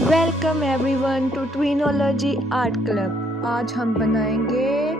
Welcome everyone to Twinology art club आज हम बनाएँगे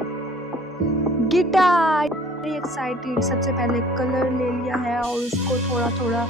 गिटार एक्साइटेड सबसे पहले कलर ले लिया है और उसको थोड़ा थोड़ा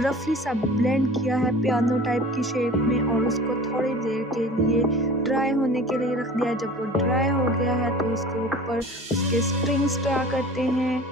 रफली सा ब्लेंड किया है पियानो टाइप की शेप में और उसको थोड़ी देर के लिए ड्राई होने के लिए रख दिया जब वो ड्राई हो गया है तो उसके ऊपर उसके स्ट्रिंग्स ड्रा करते हैं,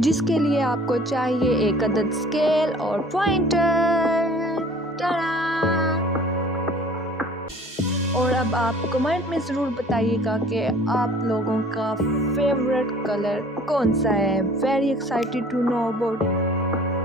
जिसके लिए आपको चाहिए एक अदद स्केल और पॉइंटर और अब आप कमेंट में ज़रूर बताइएगा कि आप लोगों का फेवरेट कलर कौन सा है very excited to know about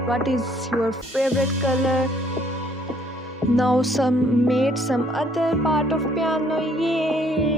what is your favourite colour now some made some other part of piano ये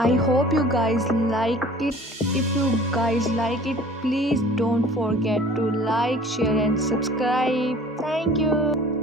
I hope you guys like it. If you guys like it, please don't forget to like, share and subscribe. Thank you.